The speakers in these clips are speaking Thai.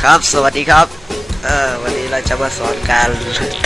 ครับสวัสดีครับเออวันนี้เราจะมาสอนการ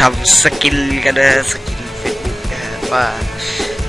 ทำสกินกันนะสกินเฟซบุ๊กนะฮะว่า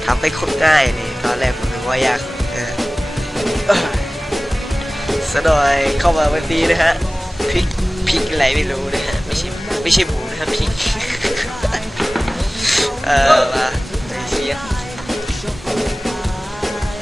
ทำให้คนง่ายนี่ตอนแรกผมนึกว่ายากเสะหน่อยเข้ามาวันนี้นะฮะพริกพริกอะไรไม่รู้นะฮะไม่ใช่ไม่ใช่หมูนะฮะพริกเออมาในเสีย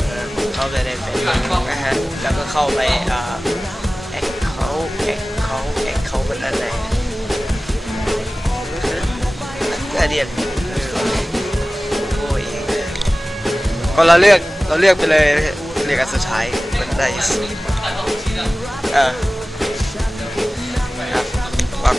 เออเข้าไปในเฟซบุ๊กนะฮะแล้วก็เข้าไปอ่าแอคเขาแอค เขาแอคเขาเป็นอะไรก็เรียนโอ้ยก็เราเลือกเราเลือกไปเลยเลือกอันสุดท้ายมันได้สุดเออครับวาง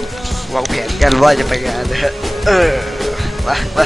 วางแผนกันว่าจะไปงานนะฮะเออมามา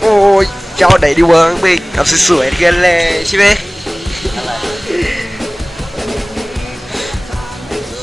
โอ้ยเจ้าไหนดีวะไม่กับสวยๆกันเลยใช่ไหมเ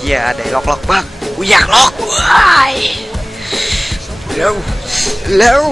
ฮียไหนล็อกล็อกบ้างกูอยากล็อกว้ายเร็วเร็ว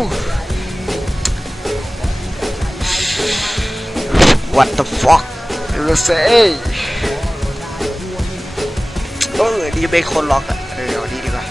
What the fuck เร็วเซ่เออนี่เป็นคนล็อกอะเออเอาดีดีกว่า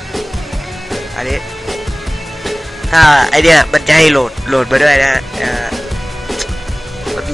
อันนี้ถ้าไอเนี้ยมันจะให้โหลดโหลดมาด้วยนะเออมัน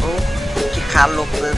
โอ้ขี้คร้านลบเลย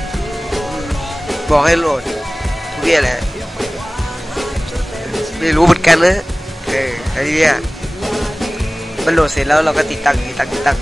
อืมบอกให้โหลด ทุกอย่างแหละ ไม่รู้เหมือนกันนะเออไอ้เนี่ยมันโหลดเสร็จแล้วเราก็ติดตั้งติดตั้งติดตั้ง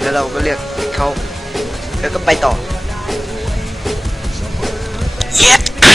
แล้วเราก็เลือกเขาแล้วก็ไปต่อเย็ดเค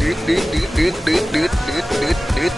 ดืดดืดดืดดืดดืดดืดดืดดืดดืด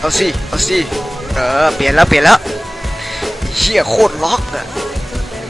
เอาสิเอาสิเออเปลี่ยนแล้วเปลี่ยนแล้วเชี่ยโคตรล็อกอะ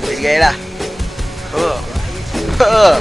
เป็นไงล่ะเออ เออ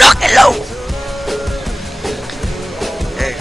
rock and roll เอ้ย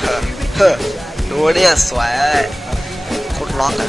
เฮ้อเฮ้อดูเนี่ยสวยโคตรล็อกอะ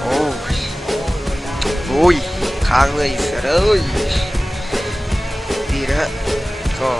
โอ้ยโอ้ยค้างเลยเสียเลยดีนะฮะก็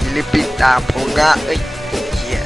อย่าลืมติดตามผมนะเอ้ยเฮีย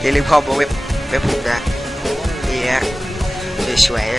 อย่าลืมเข้ามาเว็บเว็บผมนะ นี่ยสวยๆ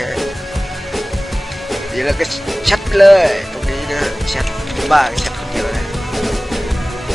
เดี๋ยวเราก็ชัดเลย ตรงนี้นะชัดบ้างชัดคนเดียวนะ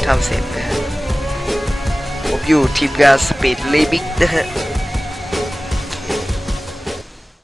ทำเสร็จนะฮะผมอยู่ทีมงานสปีดลิมิกนะฮะ